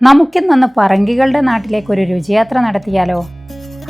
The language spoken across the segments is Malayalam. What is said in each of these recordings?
നമുക്കിന്നൊന്ന് പറങ്കികളുടെ നാട്ടിലേക്ക് ഒരു രുചിയാത്ര നടത്തിയാലോ?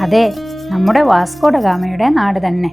അതെ നമ്മുടെ വാസ്കോഡ ഗാമയുടെ നാട് തന്നെ.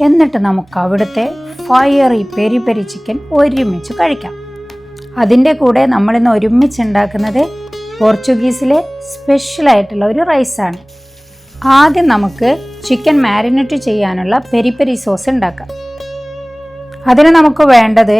എന്നിട്ട് നമുക്ക് അവിടുത്തെ ഫയറി പെരി പെരി ചിക്കൻ ഒരുമിച്ച് കഴിക്കാം. അതിന്റെ കൂടെ നമ്മളിന്ന് ഒരുമിച്ച് ഉണ്ടാക്കുന്നത് പോർച്ചുഗീസിലെ സ്പെഷ്യലായിട്ടുള്ള ഒരു റൈസാണ് ആദ്യം നമുക്ക് ചിക്കൻ മാരിനേറ്റ് ചെയ്യാനുള്ള പെരി പെരി സോസ് ഉണ്ടാക്കാം. അതിന് നമുക്ക് വേണ്ടത്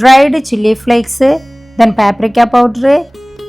dried chilli flakes then paprika powder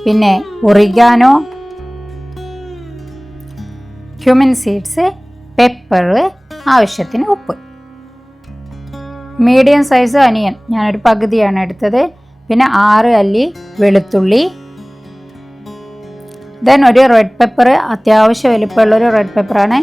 പിന്നെ ഒറിഗാനോ ക്യൂമിൻ സീഡ്സ് പെപ്പർ ആവശ്യത്തിന് ഉപ്പ്. മീഡിയം സൈസ് അനിയൻ ഞാനൊരു പകുതിയാണ് എടുത്തത്. പിന്നെ ആറ് അല്ലി വെളുത്തുള്ളി. ദെൻ ഒരു റെഡ് പെപ്പർ അത്യാവശ്യം വലിപ്പമുള്ള ഒരു റെഡ് പെപ്പറാണ്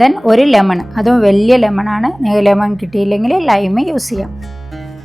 ദെൻ ഒരു ലെമൺ അതും വലിയ ലെമണാണ് ലെമൺ കിട്ടിയില്ലെങ്കിൽ ലൈമ് യൂസ് ചെയ്യാം.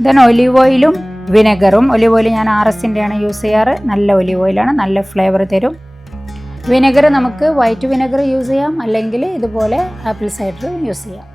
ദെൻ ഒലിവ് ഓയിലും വിനെഗറും ഒലിവ് ഓയിൽ ഞാൻ ആർ എസിന്റെയാണ് യൂസ് ചെയ്യാറ്. നല്ല ഒലിവ് ഓയിലാണ് നല്ല ഫ്ലേവർ തരും. വിനെഗർ നമുക്ക് വൈറ്റ് വിനെഗർ യൂസ് ചെയ്യാം അല്ലെങ്കിൽ ഇതുപോലെ ആപ്പിൾ സൈഡർ യൂസ് ചെയ്യാം.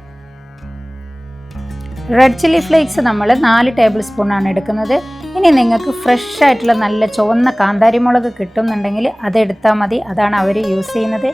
റെഡ് ചില്ലി ഫ്ലേക്സ് നമ്മൾ നാല് ടേബിൾ സ്പൂണാണ് എടുക്കുന്നത്. ഇനി നിങ്ങൾക്ക് ഫ്രഷ് ആയിട്ടുള്ള നല്ല ചുവന്ന കാന്താരിമുളക് കിട്ടുന്നുണ്ടെങ്കിൽ അതെടുത്താൽ മതി. അതാണ് അവർ യൂസ് ചെയ്യുന്നത്.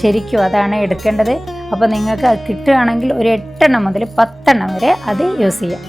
ശരിക്കും അതാണ് എടുക്കേണ്ടത്. അപ്പോൾ നിങ്ങൾക്ക് അത് കിട്ടുകയാണെങ്കിൽ ഒരു എട്ടെണ്ണം മുതൽ പത്തെണ്ണം വരെ അത് യൂസ് ചെയ്യാം.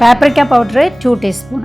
Paprika powder two teaspoon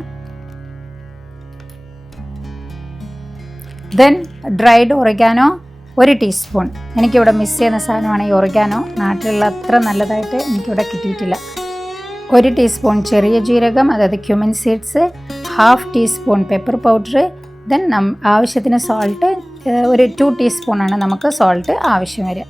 then dried oregano ഒരു ടീസ്പൂൺ എനിക്കിവിടെ മിസ് ചെയ്യുന്ന സാധനമാണ് ഈ ഒറിഗാനോ നാട്ടിലുള്ള അത്ര നല്ലതായിട്ട് എനിക്കിവിടെ കിട്ടിയിട്ടില്ല. ഒരു ടീസ്പൂൺ ചെറിയ ജീരകം അതായത് cumin seeds half teaspoon pepper powder then നം ആവശ്യത്തിന് സോൾട്ട് ഒരു ടു ടീസ്പൂണാണ് നമുക്ക് സോൾട്ട് ആവശ്യം വരിക.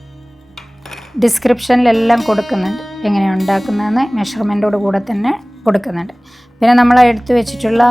ഡിസ്ക്രിപ്ഷനിലെല്ലാം കൊടുക്കുന്നുണ്ട്. എങ്ങനെയാണ് ഉണ്ടാക്കുന്നതെന്ന് മെഷർമെന്റോട് കൂടെ തന്നെ കൊടുക്കുന്നുണ്ട്. പിന്നെ നമ്മൾ എടുത്തു വെച്ചിട്ടുള്ള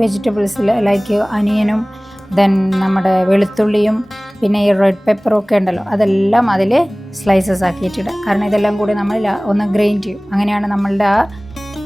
വെജിറ്റബിൾസിൽ ലൈക്ക് അനിയനും ദെൻ നമ്മുടെ വെളുത്തുള്ളിയും പിന്നെ ഈ റെഡ് പെപ്പറും ഒക്കെ ഉണ്ടല്ലോ അതെല്ലാം അതിൽ സ്ലൈസസ് ആക്കിയിട്ടിടുക. കാരണം ഇതെല്ലാം കൂടി നമ്മൾ ഒന്ന് ഗ്രൈൻഡ് ചെയ്യും. അങ്ങനെയാണ് നമ്മളുടെ ആ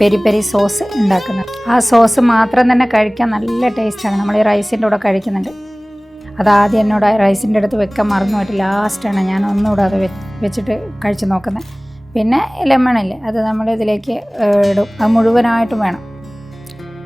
പെരി പെരി സോസ് ഉണ്ടാക്കുന്നത്. ആ സോസ് മാത്രം തന്നെ കഴിക്കാൻ നല്ല ടേസ്റ്റാണ് നമ്മൾ ഈ റൈസിന്റെ കൂടെ കഴിക്കുന്നുണ്ട്. അതാദ്യം എന്നോട് റൈസിന്റെ അടുത്ത് വെക്കാൻ മറന്നു പോയിട്ട് ലാസ്റ്റാണ് ഞാൻ ഒന്നുകൂടെ അത് വെച്ചിട്ട് കഴിച്ച് നോക്കുന്നത്. പിന്നെ ലെമണില്ലേ അത് നമ്മൾ ഇതിലേക്ക് ഇടും. അത് മുഴുവനായിട്ടും വേണം.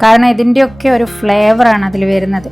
കാരണം ഇതിന്റെയൊക്കെ ഒരു ഫ്ലേവറാണ് അതിൽ വരുന്നത്.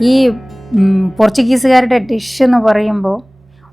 ഈ പോർച്ചുഗീസുകാരുടെ ഡിഷ് എന്ന് പറയുമ്പോൾ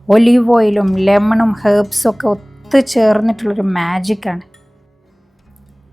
ഒലീവ് ഓയിലും ലെമണും ഹേർബ്സും ഒക്കെ ഒത്തുചേർന്നിട്ടുള്ളൊരു മാജിക്കാണ്.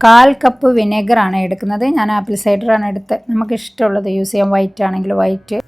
കാൽ കപ്പ് വിനെഗറാണ് എടുക്കുന്നത്. ഞാൻ ആപ്പിൾ സൈഡറാണ് എടുത്ത്. നമുക്ക് ഇഷ്ടമുള്ളത് യൂസ് ചെയ്യാം. വൈറ്റ് ആണെങ്കിൽ വൈറ്റ്.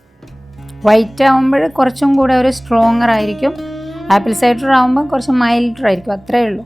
വൈറ്റ് ആകുമ്പോൾ കുറച്ചും കൂടെ ഒരു സ്ട്രോങ്ങർ ആയിരിക്കും ആപ്പിൾ സൈഡർ ആകുമ്പോൾ കുറച്ച് മൈൽഡർ ആയിരിക്കും അത്രയേ ഉള്ളൂ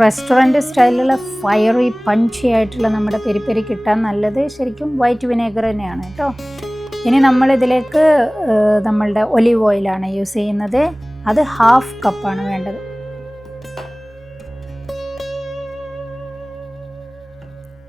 റെസ്റ്റോറന്റ് സ്റ്റൈലുള്ള ഫയറി പഞ്ചി ആയിട്ടുള്ള നമ്മുടെ പെരി പെരി കിട്ടാൻ നല്ലത് ശരിക്കും വൈറ്റ് വിനേഗർ തന്നെയാണ് കേട്ടോ. ഇനി നമ്മളിതിലേക്ക് നമ്മളുടെ ഒലിവ് ഓയിലാണ് യൂസ് ചെയ്യുന്നത്. അത് ഹാഫ് കപ്പാണ് വേണ്ടത്.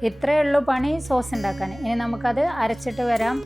ഇത്രയേ ഉള്ളൂ പണി സോസ് ഉണ്ടാക്കാൻ. ഇനി നമുക്കത് അരച്ചിട്ട് വരാം.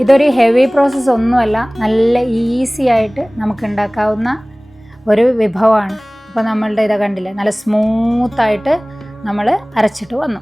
ഇതൊരു ഹെവി പ്രോസസ്സ് ഒന്നുമല്ല. നല്ല ഈസി ആയിട്ട് നമുക്ക് ഉണ്ടാക്കാവുന്ന ഒരു വിഭവമാണ്. അപ്പോൾ നമ്മളുടെ ഇതാ കണ്ടില്ലേ? നല്ല സ്മൂത്തായിട്ട് നമ്മൾ അരച്ചിട്ട് വന്നു.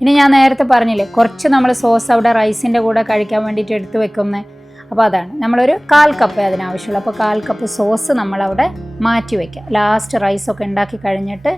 ഇനി ഞാൻ നേരത്തെ പറഞ്ഞില്ലേ കുറച്ച് നമ്മൾ സോസ് അവിടെ റൈസിന്റെ കൂടെ കഴിക്കാൻ വേണ്ടിയിട്ട് എടുത്ത് വെക്കുന്നത് അപ്പോൾ അതാണ്. നമ്മളൊരു കാൽ കപ്പ് അതിനാവശ്യമുള്ളൂ. അപ്പോൾ കാൽ കപ്പ് സോസ് നമ്മളവിടെ മാറ്റി വയ്ക്കുക ലാസ്റ്റ് റൈസൊക്കെ ഉണ്ടാക്കി കഴിഞ്ഞിട്ട്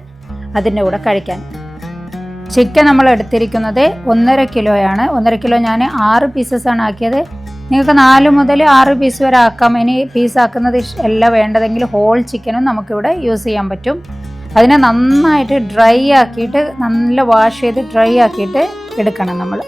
അതിന്റെ കൂടെ കഴിക്കാൻ. ചിക്കൻ നമ്മൾ എടുത്തിരിക്കുന്നത് ഒന്നര കിലോയാണ്. ഒന്നര കിലോ ഞാൻ ആറ് പീസസ് ആണ് ആക്കിയത്. നിങ്ങൾക്ക് നാല് മുതൽ ആറ് പീസ് വരെ ആക്കാം. ഇനി പീസ് ആക്കുന്നത് എല്ലാം വേണ്ടതെങ്കിൽ ഹോൾ ചിക്കനും നമുക്കിവിടെ യൂസ് ചെയ്യാൻ പറ്റും. അതിനെ നന്നായിട്ട് ഡ്രൈ ആക്കിയിട്ട് നല്ല വാഷ് ചെയ്ത് ഡ്രൈ ആക്കിയിട്ട് എടുക്കണം നമ്മൾ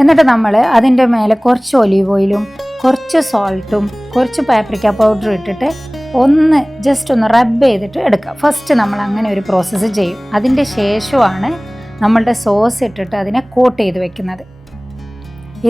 എന്നിട്ട് നമ്മൾ അതിന്റെ മേലെ കുറച്ച് ഒലീവ് ഓയിലും കുറച്ച് സോൾട്ടും കുറച്ച് പാപ്രിക്ക പൗഡറും ഇട്ടിട്ട് ഒന്ന് ജസ്റ്റ് ഒന്ന് റബ്ബ് ചെയ്തിട്ട് എടുക്കുക ഫസ്റ്റ് നമ്മൾ അങ്ങനെ ഒരു പ്രോസസ്സ് ചെയ്യും. അതിന്റെ ശേഷമാണ് നമ്മളുടെ സോസ് ഇട്ടിട്ട് അതിനെ കോട്ട് ചെയ്ത് വെക്കുന്നത്.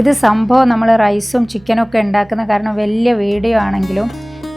ഇത് സംഭവം നമ്മൾ റൈസും ചിക്കനും ഒക്കെ ഉണ്ടാക്കുന്ന കാരണം വലിയ വീഡിയോ ആണെങ്കിലും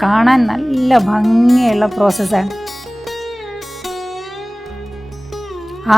കാണാൻ നല്ല ഭംഗിയുള്ള പ്രോസസ്സാണ്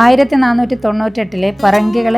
ആയിരത്തി നാനൂറ്റി തൊണ്ണൂറ്റെട്ടിലെ പറങ്കികൾ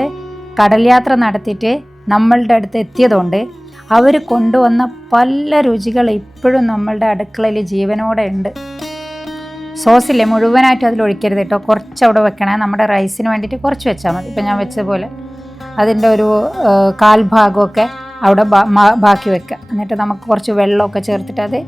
കടൽ യാത്ര നടത്തിയിട്ട് നമ്മളുടെ അടുത്ത് എത്തിയതുകൊണ്ട് അവർ കൊണ്ടുവന്ന പല രുചികൾ ഇപ്പോഴും നമ്മളുടെ അടുക്കളയിൽ ജീവനോടെ ഉണ്ട്. സോസില്ലേ? മുഴുവനായിട്ട് അതിൽ ഒഴിക്കരുത് കേട്ടോ. കുറച്ച് അവിടെ വെക്കണേ. നമ്മുടെ റൈസിന് വേണ്ടിയിട്ട് കുറച്ച് വെച്ചാൽ മതി. ഇപ്പം ഞാൻ വെച്ചതുപോലെ അതിന്റെ ഒരു കാൽ ഭാഗമൊക്കെ അവിടെ ബാക്കി വെക്കുക എന്നിട്ട് നമുക്ക് കുറച്ച് വെള്ളമൊക്കെ ചേർത്തിട്ട് അത്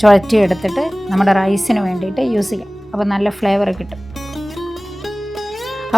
ചുഴറ്റി എടുത്തിട്ട് നമ്മുടെ റൈസിന് വേണ്ടിയിട്ട് യൂസ് ചെയ്യാം. അപ്പോൾ നല്ല ഫ്ലേവർ കിട്ടും.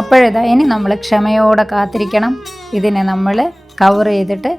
അപ്പോഴിതാ ഇനി നമ്മൾ ക്ഷമയോടെ കാത്തിരിക്കണം. ഇതിനെ നമ്മൾ കവർ ചെയ്തിട്ട്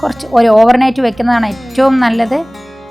കുറച്ച് ഒരു ഓവർനൈറ്റ് വെക്കുന്നതാണ് ഏറ്റവും നല്ലത്.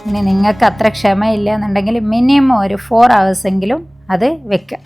ഇനി നിങ്ങൾക്ക് അത്ര ക്ഷമയില്ല എന്നുണ്ടെങ്കിൽ മിനിമം ഒരു ഫോർ എങ്കിലും അത് വെക്കുക.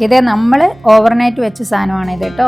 ഇത് നമ്മൾ ഓവർനൈറ്റ് വെച്ച സാധനമാണ് ഇത് കേട്ടോ.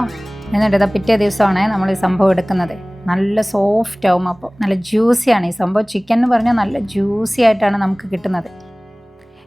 എന്നിട്ട് ഇതാ പിറ്റേ ദിവസമാണ് നമ്മൾ ഈ സംഭവം എടുക്കുന്നത്. നല്ല സോഫ്റ്റ് ആവും അപ്പോൾ. നല്ല ജ്യൂസിയാണ് ഈ സംഭവം. ചിക്കൻ എന്ന് പറഞ്ഞാൽ നല്ല ജ്യൂസി ആയിട്ടാണ് നമുക്ക് കിട്ടുന്നത്.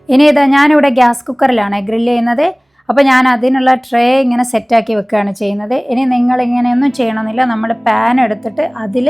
ഇനി ഇതാ ഞാനിവിടെ ഗ്യാസ് കുക്കറിലാണ് ഗ്രില്ല് ചെയ്യുന്നത്. അപ്പോൾ ഞാൻ അതിനുള്ള ട്രേ ഇങ്ങനെ സെറ്റാക്കി വെക്കുകയാണ് ചെയ്യുന്നത്. ഇനി നിങ്ങൾ ഇങ്ങനെയൊന്നും ചെയ്യണമെന്നില്ല. നമ്മൾ പാൻ എടുത്തിട്ട് അതിൽ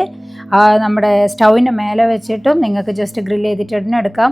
നമ്മുടെ സ്റ്റൗവിന്റെ മേലെ വെച്ചിട്ടും നിങ്ങൾക്ക് ജസ്റ്റ് ഗ്രില്ല് ചെയ്തിട്ട് തന്നെ എടുക്കാം.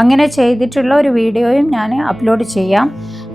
അങ്ങനെ ചെയ്തിട്ടുള്ള ഒരു വീഡിയോയും ഞാൻ അപ്ലോഡ് ചെയ്യാം.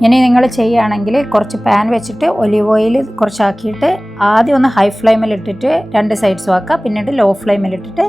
ഇനി നിങ്ങൾ ചെയ്യുകയാണെങ്കിൽ കുറച്ച് പാൻ വെച്ചിട്ട് ഒലിവ് ഓയിൽ കുറച്ചാക്കിയിട്ട് ആദ്യം ഒന്ന് ഹൈ ഫ്ലെയിമിൽ ഇട്ടിട്ട് രണ്ട് സൈഡ്സും ആക്കുക പിന്നീട് ലോ ഫ്ലെയിമിൽ ഇട്ടിട്ട്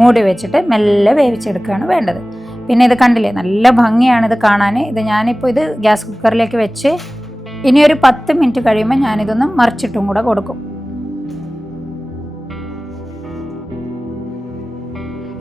മൂടി വെച്ചിട്ട് മെല്ലെ വേവിച്ചെടുക്കുകയാണ് വേണ്ടത്. പിന്നെ ഇത് കണ്ടില്ലേ? നല്ല ഭംഗിയാണ് ഇത് കാണാൻ ഇത് ഞാനിപ്പോൾ ഇത് ഗ്യാസ് കുക്കറിലേക്ക് വെച്ച് ഇനി ഒരു പത്ത് മിനിറ്റ് കഴിയുമ്പോൾ ഞാനിതൊന്ന് മറിച്ചിട്ടും കൂടെ കൊടുക്കും.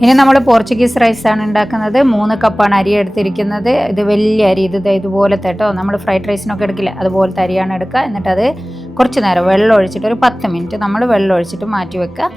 ഇനി നമ്മൾ പോർച്ചുഗീസ് റൈസ് ആണ് ഉണ്ടാക്കുന്നത്. മൂന്ന് കപ്പാണ് അരി എടുത്തിരിക്കുന്നത്. ഇത് വലിയ അരി ഇത് ഇതുപോലത്തെ കേട്ടോ നമ്മൾ ഫ്രൈഡ് റൈസിനൊക്കെ എടുക്കില്ല? അതുപോലത്തെ അരിയാണ് എടുക്കുക. എന്നിട്ട് അത് കുറച്ച് നേരം വെള്ളം ഒഴിച്ചിട്ട് ഒരു പത്ത് മിനിറ്റ് നമ്മൾ വെള്ളം ഒഴിച്ചിട്ട് മാറ്റി വെക്കുക.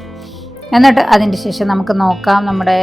എന്നിട്ട് അതിന്റെ ശേഷം നമുക്ക് നോക്കാം നമ്മുടെ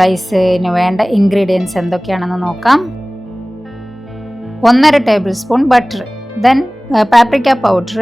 റൈസിന് വേണ്ട ഇൻഗ്രീഡിയൻസ് എന്തൊക്കെയാണെന്ന് നോക്കാം. ഒന്നര tablespoon butter then paprika powder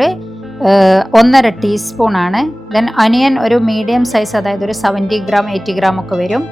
ഒന്നര ടീസ്പൂൺ ആണ്. ദെൻ അനിയൻ ഒരു മീഡിയം സൈസ് അതായത് ഒരു സെവന്റി ഗ്രാം എയ്റ്റി ഗ്രാം ഒക്കെ വരും.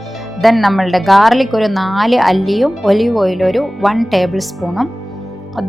ദെൻ നമ്മളുടെ ഗാർലിക് ഒരു നാല് അല്ലിയും ഒലിവ് ഓയിൽ ഒരു വൺ ടേബിൾ സ്പൂണും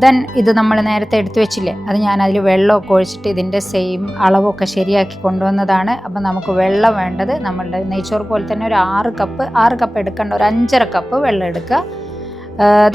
ദെൻ ഇത് നമ്മൾ നേരത്തെ എടുത്തു വെച്ചില്ലേ? അത് ഞാൻ അതിൽ വെള്ളമൊക്കെ ഒഴിച്ചിട്ട് ഇതിന്റെ സെയിം അളവൊക്കെ ശരിയാക്കി കൊണ്ടുവന്നതാണ്. അപ്പം നമുക്ക് വെള്ളം വേണ്ടത് നമ്മളുടെ നെയ്ച്ചോറ് പോലെ തന്നെ ഒരു ആറ് കപ്പ് ആറ് കപ്പ് എടുക്കേണ്ട ഒരു അഞ്ചര കപ്പ് വെള്ളം എടുക്കുക.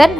ദെൻ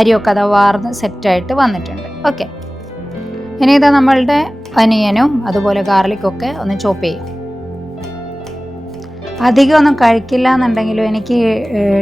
അരിയൊക്കെ അത് വാർന്ന് സെറ്റായിട്ട് വന്നിട്ടുണ്ട്. ഓക്കെ ഇനി ഇത് നമ്മളുടെ അനിയനും അതുപോലെ ഗാർലിക്കൊക്കെ ഒന്ന് ചോപ്പ് ചെയ്യും. അധികം ഒന്നും കഴിക്കില്ല എന്നുണ്ടെങ്കിലും എനിക്ക്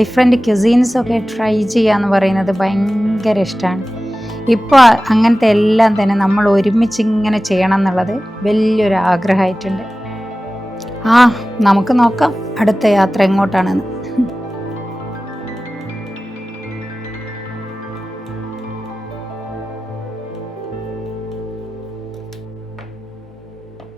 ഡിഫറെന്റ് ക്യുസീൻസ് ഒക്കെ ട്രൈ എന്ന് പറയുന്നത് ഭയങ്കര ഇഷ്ടമാണ് ഇപ്പോൾ അങ്ങനത്തെ എല്ലാം തന്നെ നമ്മൾ ഒരുമിച്ച് ഇങ്ങനെ ചെയ്യണം എന്നുള്ളത് വലിയൊരു ആഗ്രഹമായിട്ടുണ്ട്. ആ നമുക്ക് നോക്കാം അടുത്ത യാത്ര എങ്ങോട്ടാണെന്ന്.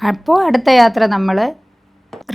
അപ്പോൾ അടുത്ത യാത്ര നമ്മൾ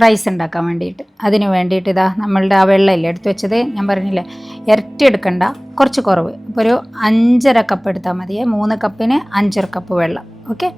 റൈസ് ഉണ്ടാക്കാൻ വേണ്ടിയിട്ട്. അതിന് വേണ്ടിയിട്ട് ഇതാ നമ്മളുടെ ആ വെള്ളമില്ലേ എടുത്തു വെച്ചത്? ഞാൻ പറഞ്ഞില്ലേ ഇരട്ടി എടുക്കണ്ട കുറച്ച് കുറവ്. ഇപ്പോൾ ഒരു അഞ്ചര കപ്പ് എടുത്താൽ മതിയേ മൂന്ന് കപ്പിന് അഞ്ചര കപ്പ് വെള്ളം. ഓക്കെ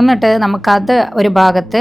എന്നിട്ട് നമുക്കത് ഒരു ഭാഗത്ത്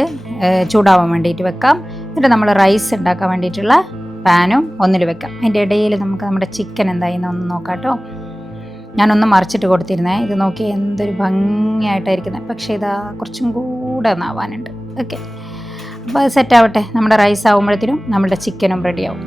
ചൂടാവാൻ വേണ്ടിയിട്ട് വെക്കാം. എന്നിട്ട് നമ്മൾ റൈസ് ഉണ്ടാക്കാൻ വേണ്ടിയിട്ടുള്ള പാനും ഒന്നിൽ വെക്കാം. അതിന്റെ ഇടയിൽ നമുക്ക് നമ്മുടെ ചിക്കൻ എന്തായി ഒന്ന് നോക്കാം കേട്ടോ ഞാനൊന്ന് മറിച്ചിട്ട് കൊടുത്തിരുന്നേ. ഇത് നോക്കി എന്തൊരു ഭംഗിയായിട്ടായിരിക്കുന്നത് പക്ഷേ ഇതാ കുറച്ചും കൂടെ ഒന്നാവാനുണ്ട്. ഓക്കെ അപ്പോൾ അത് സെറ്റ് ആവട്ടെ. നമ്മുടെ റൈസ് ആകുമ്പോഴത്തേനും നമ്മുടെ ചിക്കനും റെഡിയാവും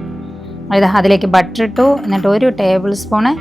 ഇത് അതിലേക്ക് ബട്ടർ ഇട്ടു എന്നിട്ട് ഒരു ടേബിൾ സ്പൂണ്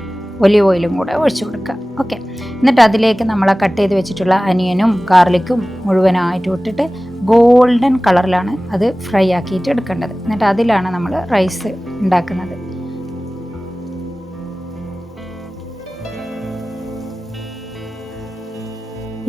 ഒലിവ് ഓയിലും കൂടെ ഒഴിച്ചു കൊടുക്കുക. ഓക്കെ എന്നിട്ട് അതിലേക്ക് നമ്മൾ കട്ട് ചെയ്ത് വെച്ചിട്ടുള്ള അനിയനും ഗാർലിക്കും മുഴുവനായിട്ട് ഇട്ടിട്ട് ഗോൾഡൻ കളറിലാണ് അത് ഫ്രൈ ആക്കിയിട്ട് എടുക്കേണ്ടത്. എന്നിട്ട് അതിലാണ് നമ്മൾ റൈസ് ഉണ്ടാക്കുന്നത്.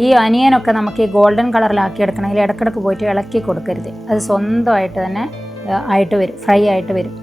ഈ അനിയനൊക്കെ നമുക്ക് ഈ ഗോൾഡൻ കളറിലാക്കി എടുക്കണമെങ്കിൽ ഇടക്കിടക്ക് പോയിട്ട് ഇളക്കി കൊടുക്കരുത്. അത് സ്വന്തമായിട്ട് തന്നെ ആയിട്ട് വരും. ഫ്രൈ ആയിട്ട് വരും.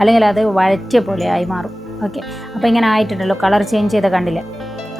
അല്ലെങ്കിൽ അത് വഴറ്റിയ പോലെ ആയി മാറും. ഓക്കെ. അപ്പോൾ ഇങ്ങനെ ആയിട്ടുണ്ടല്ലോ കളർ ചേഞ്ച് ചെയ്ത് കണ്ടില്ല?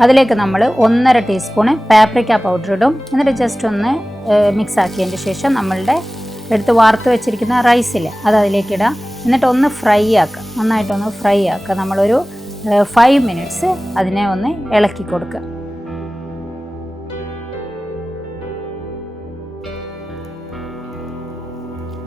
അതിലേക്ക് നമ്മൾ ഒന്നര ടീസ്പൂണ് പാപ്രിക്ക പൗഡർ ഇടും. എന്നിട്ട് ജസ്റ്റ് ഒന്ന് മിക്സ് ആക്കിയതിന്റെ ശേഷം നമ്മളുടെ എടുത്ത് വാർത്ത് വെച്ചിരിക്കുന്ന റൈസിൽ അത് അതിലേക്ക് ഇടാം. എന്നിട്ട് ഒന്ന് ഫ്രൈ ആക്കുക. നന്നായിട്ടൊന്ന് ഫ്രൈ ആക്കുക. നമ്മളൊരു ഫൈവ് മിനിറ്റ്സ് അതിനെ ഒന്ന് ഇളക്കി കൊടുക്കുക.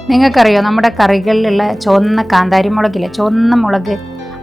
നിങ്ങൾക്കറിയോ നമ്മുടെ കറികളിലുള്ള ചുവന്ന കാന്താരി മുളകില്ലേ? ചുവന്ന മുളക്.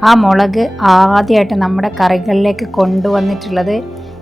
ആ മുളക് ആദ്യമായിട്ട് നമ്മുടെ കറികളിലേക്ക് കൊണ്ടുവന്നിട്ടുള്ളത്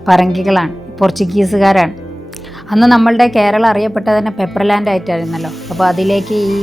പറങ്കികളാണ്. പോർച്ചുഗീസുകാരാണ്. അന്ന് നമ്മളുടെ കേരളം അറിയപ്പെട്ടത് തന്നെ പെപ്പർ ലാൻഡ് ആയിട്ടായിരുന്നല്ലോ. അപ്പോൾ അതിലേക്ക് ഈ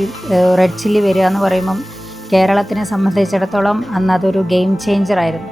റെഡ് ചില്ലി വരിക എന്ന് പറയുമ്പം കേരളത്തിനെ സംബന്ധിച്ചിടത്തോളം അന്ന് അതൊരു ഗെയിം ചേഞ്ചർ ആയിരുന്നു.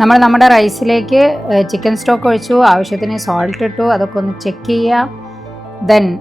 നമ്മൾ നമ്മുടെ റൈസിലേക്ക് ചിക്കൻ സ്റ്റോക്ക് ഒഴിച്ചു ആവശ്യത്തിന് സോൾട്ട് ഇട്ടു അതൊക്കെ ഒന്ന് ചെക്ക് ചെയ്യുക. ദെൻ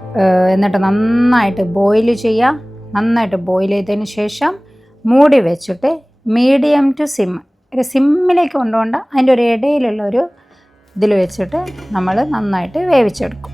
എന്നിട്ട് നന്നായിട്ട് ബോയിൽ ചെയ്യുക നന്നായിട്ട് ബോയിൽ ചെയ്തതിന് ശേഷം മൂടി വെച്ചിട്ട് മീഡിയം ടു സിം ഒരു സിമ്മിലേക്ക് കൊണ്ടുകൊണ്ട് അതിന്റെ ഒരു ഇടയിലുള്ള ഒരു ഇതിൽ വെച്ചിട്ട് നമ്മൾ നന്നായിട്ട് വേവിച്ചെടുക്കും.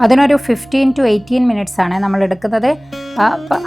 അതിനൊരു ഫിഫ്റ്റീൻ ടു എയ്റ്റീൻ മിനിറ്റ്സ് ആണ് നമ്മൾ എടുക്കുന്നത്.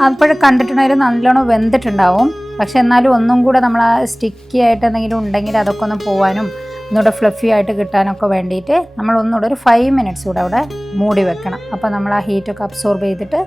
അപ്പോഴും കണ്ടിട്ടുണ്ടെങ്കിൽ നല്ലോണം വെന്തിട്ടുണ്ടാവും. പക്ഷെ എന്നാലും ഒന്നും കൂടെ നമ്മൾ ആ സ്റ്റിക്കി ആയിട്ട് എന്തെങ്കിലും ഉണ്ടെങ്കിൽ അതൊക്കെ ഒന്ന് പോവാനും ഒന്നുകൂടെ ഫ്ലഫി ആയിട്ട് കിട്ടാനൊക്കെ വേണ്ടിയിട്ട് നമ്മൾ ഒന്നുകൂടെ ഒരു ഫൈവ് മിനിറ്റ്സ് കൂടെ അവിടെ മൂടി വെക്കണം. അപ്പോൾ നമ്മൾ ആ ഹീറ്റൊക്കെ അബ്സോർബ് ചെയ്തിട്ട്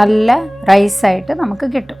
നല്ല റൈസായിട്ട് നമുക്ക് കിട്ടും.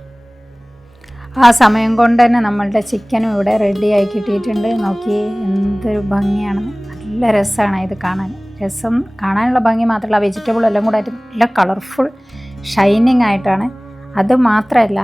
ആ സമയം കൊണ്ട് തന്നെ നമ്മളുടെ ചിക്കനും ഇവിടെ റെഡിയായി കിട്ടിയിട്ടുണ്ട്. നോക്കി എന്തൊരു ഭംഗിയാണെന്ന്. നല്ല രസമാണ് ഇത് കാണാൻ. രസം കാണാനുള്ള ഭംഗി മാത്രമല്ല വെജിറ്റബിൾ എല്ലാം കൂടെ ആയിട്ട് നല്ല കളർഫുൾ ഷൈനിങ് ആയിട്ടാണ്. അത് മാത്രമല്ല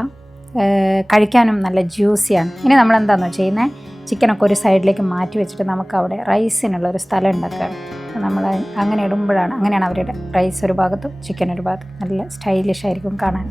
കഴിക്കാനും നല്ല ജ്യൂസിയാണ് ഇനി നമ്മൾ എന്താണെന്നോ ചെയ്യുന്നത് ചിക്കനൊക്കെ ഒരു സൈഡിലേക്ക് മാറ്റി വെച്ചിട്ട് നമുക്ക് അവിടെ റൈസിനുള്ള ഒരു സ്ഥലം ഉണ്ടാക്കുകയാണ് നമ്മൾ അങ്ങനെ ഇടുമ്പോഴാണ് അങ്ങനെയാണ് അവരുടെ റൈസ് ഒരു ഭാഗത്തും ചിക്കൻ ഒരു ഭാഗത്തും നല്ല സ്റ്റൈലിഷ് ആയിരിക്കും കാണാൻ.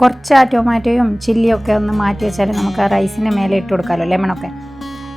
കുറച്ച് ആ ടൊമാറ്റോയും ചില്ലിയൊക്കെ ഒന്ന് മാറ്റി വെച്ചാൽ നമുക്ക് ആ റൈസിന്റെ മേലെ ഇട്ട് കൊടുക്കാമല്ലോ ലെമണൊക്കെ.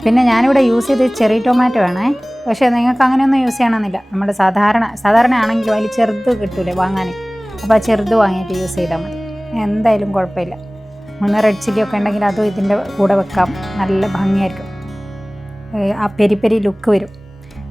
പിന്നെ ഞാനിവിടെ യൂസ് ചെയ്ത് ചെറിയ ടൊമാറ്റോ ആണേ. പക്ഷേ നിങ്ങൾക്ക് അങ്ങനെയൊന്നും യൂസ് ചെയ്യണമെന്നില്ല നമ്മുടെ സാധാരണ സാധാരണ ആണെങ്കിൽ അതിൽ ചെറുത് കിട്ടൂലേ വാങ്ങാൻ. അപ്പോൾ ആ ചെറുത് വാങ്ങിയിട്ട് യൂസ് ചെയ്താൽ മതി. എന്തായാലും കുഴപ്പമില്ല. ഒന്ന് റെഡ് ചില്ലിയൊക്കെ ഉണ്ടെങ്കിൽ അതും ഇതിന്റെ കൂടെ വെക്കാം. നല്ല ഭംഗിയായിരിക്കും. ആ പെരി പെരി ലുക്ക് വരും.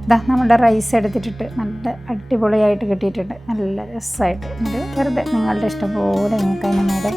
ഇതാ നമ്മുടെ റൈസ് എടുത്തിട്ടിട്ട് നല്ല അടിപൊളിയായിട്ട് കിട്ടിയിട്ടുണ്ട്. നല്ല രസമായിട്ട്. എന്നിട്ട് വെറുതെ നിങ്ങളുടെ ഇഷ്ടം പോലെ നിങ്ങൾക്ക് അതിന്റെ മേലെ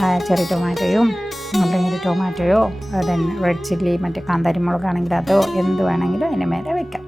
ആ, ചെറിയ ടൊമാറ്റോയും അല്ലെങ്കിൽ ടൊമാറ്റോയോ അതന്നെ റെഡ് ചില്ലി മറ്റേ കാന്താരി മുളകാണെങ്കിൽ അതോ എന്ത് വേണമെങ്കിലും അതിന്റെ മേലെ വെക്കാം.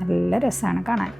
നല്ല രസമാണ് കാണാൻ.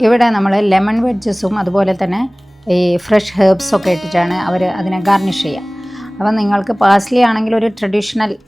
ഇവിടെ നമ്മൾ ലെമൺ വെഡ്ജസും അതുപോലെ തന്നെ ഈ ഫ്രഷ് ഹെർബ്സ് ഒക്കെ ഇട്ടിട്ടാണ് അവർ അതിനെ ഗാർണിഷ് ചെയ്യുക അപ്പം നിങ്ങൾക്ക് പാസ്ലി ആണെങ്കിൽ ഒരു ട്രഡീഷണൽ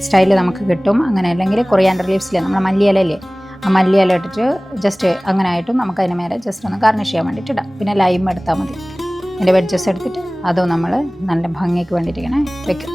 സ്റ്റൈൽ നമുക്ക് കിട്ടും. അങ്ങനെ അല്ലെങ്കിൽ കൊറിയാൻഡർ ലീവ്സിലെ നമ്മൾ മല്ലിയിലല്ലേ ആ മല്ലിയില ഇട്ടിട്ട് ജസ്റ്റ് അങ്ങനെ ആയിട്ടും നമുക്ക് അതിന് മേലെ ജസ്റ്റ് ഒന്ന് ഗാർണിഷ് ചെയ്യാൻ വേണ്ടിയിട്ട് ഇടാം. പിന്നെ ലൈം എടുത്താൽ മതി. അതിന്റെ വെഡ്ജസ് എടുത്തിട്ട് അതും നമ്മൾ നല്ല ഭംഗിക്ക് വേണ്ടിയിട്ട് ഇങ്ങനെ വെക്കും.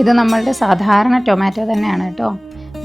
ഇത് നമ്മളുടെ സാധാരണ ടൊമാറ്റോ തന്നെയാണ് കേട്ടോ.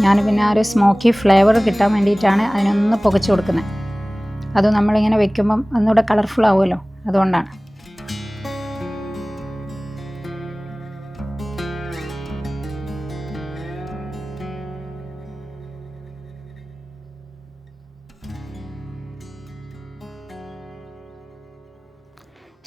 ഞാൻ പിന്നെ ആ ഒരു സ്മോക്കി ഫ്ലേവർ കിട്ടാൻ വേണ്ടിയിട്ടാണ് അതിനൊന്ന് പുകച്ചു കൊടുക്കുന്നത്. അത് നമ്മളിങ്ങനെ വെക്കുമ്പം ഒന്നുകൂടെ കളർഫുൾ ആവുമല്ലോ അതുകൊണ്ടാണ്.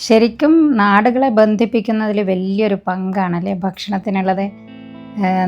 ശരിക്കും നാടുകളെ ബന്ധിപ്പിക്കുന്നതിൽ വലിയൊരു പങ്കാണ് അല്ലേ ഭക്ഷണത്തിനുള്ളത്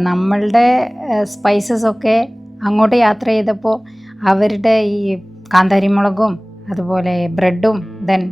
നമ്മളുടെ സ്പൈസസ് ഒക്കെ അങ്ങോട്ട് യാത്ര ചെയ്തപ്പോൾ അവരുടെ ഈ കാന്താരിമുളകും അതുപോലെ ബ്രെഡും ദെൻ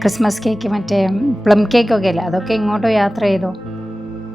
ക്രിസ്മസ് കേക്ക് മറ്റേ പ്ലം കേക്കൊക്കെ അല്ലേ അതൊക്കെ ഇങ്ങോട്ട് യാത്ര ചെയ്തു.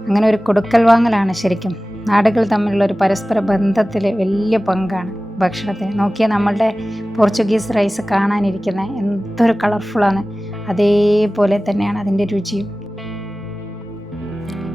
അങ്ങനെ ഒരു കൊടുക്കൽ വാങ്ങലാണ് ശരിക്കും. നാടുകൾ തമ്മിലുള്ള ഒരു പരസ്പര ബന്ധത്തിൽ വലിയ പങ്കാണ് ഭക്ഷണത്തിന്. നോക്കിയാൽ നമ്മളുടെ പോർച്ചുഗീസ് റൈസ് കാണാനിരിക്കുന്നത് എന്തൊരു കളർഫുള്ളാണ് അതേപോലെ തന്നെയാണ് അതിന്റെ രുചിയും.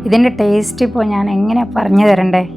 ഇതിന്റെ ടേസ്റ്റ് ഇപ്പോൾ ഞാൻ എങ്ങനെ പറഞ്ഞു തരണ്ടേ?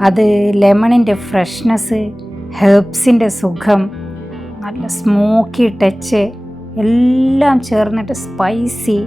അത് ലെമണിന്റെ ഫ്രഷ്നെസ് ഹെർബ്സിന്റെ സുഖം നല്ല സ്മോക്കി ടച്ച് എല്ലാം ചേർന്നിട്ട് സ്പൈസി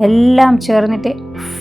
എല്ലാം ചേർന്നിട്ട്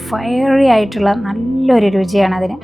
ഫയറി ആയിട്ടുള്ള നല്ലൊരു രുചിയാണ് അതിന്.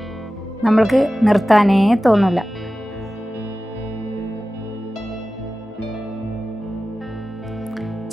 നമ്മൾക്ക് നിർത്താനേ തോന്നില്ല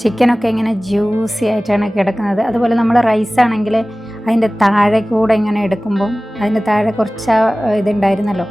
ചിക്കനൊക്കെ ഇങ്ങനെ ജ്യൂസി ആയിട്ടാണ് കിടക്കുന്നത്. അതുപോലെ നമ്മൾ റൈസ് ആണെങ്കിൽ അതിന്റെ താഴെ കൂടെ ഇങ്ങനെ എടുക്കുമ്പം അതിന്റെ താഴെ കുറച്ച് ഇതുണ്ടായിരുന്നല്ലോ.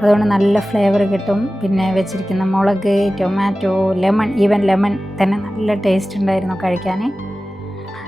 അതുകൊണ്ട് നല്ല ഫ്ലേവർ കിട്ടും. പിന്നെ വെച്ചിരിക്കുന്ന മുളക് ടൊമാറ്റോ ലെമൺ ഈവൻ ലെമൺ തന്നെ നല്ല ടേസ്റ്റ് ഉണ്ടായിരുന്നു കഴിക്കാൻ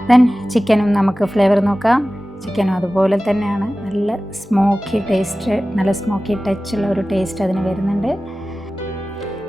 ദെൻ ചിക്കനും നമുക്ക് ഫ്ലേവർ നോക്കാം. ചിക്കനും അതുപോലെ തന്നെയാണ്. നല്ല സ്മോക്കി ടേസ്റ്റ് നല്ല സ്മോക്കി ടച്ചുള്ള ഒരു ടേസ്റ്റ് അതിന് വരുന്നുണ്ട്.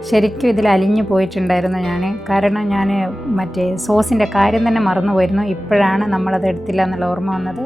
ശരിക്കും ഇതിൽ അലിഞ്ഞു പോയിട്ടുണ്ടായിരുന്നു ഞാൻ കാരണം ഞാൻ മറ്റേ സോസിന്റെ കാര്യം തന്നെ മറന്നു പോയിരുന്നു. ഇപ്പോഴാണ് നമ്മളത് എടുത്തില്ല എന്നുള്ള ഓർമ്മ വന്നത്.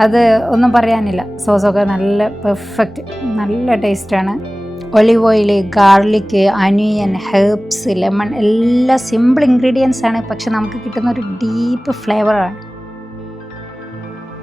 അത് ഒന്നും പറയാനില്ല. സോസൊക്കെ നല്ല പെർഫെക്റ്റ് നല്ല ടേസ്റ്റാണ്. Olive oil garlic onion herbs lemon എല്ലാ സിമ്പിൾ ഇൻഗ്രീഡിയൻസ് ആണ്. പക്ഷെ നമുക്ക് കിട്ടുന്ന ഒരു ഡീപ്പ് ഫ്ലേവറാണ്.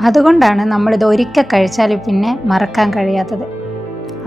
അതുകൊണ്ടാണ് നമ്മളിത് ഒരിക്കൽ കഴിച്ചാൽ പിന്നെ മറക്കാൻ കഴിയാത്തത്.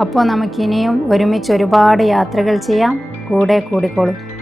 അപ്പോൾ നമുക്കിനിയും ഒരുമിച്ച് ഒരുപാട് യാത്രകൾ ചെയ്യാം. കൂടെ കൂടിക്കോളും.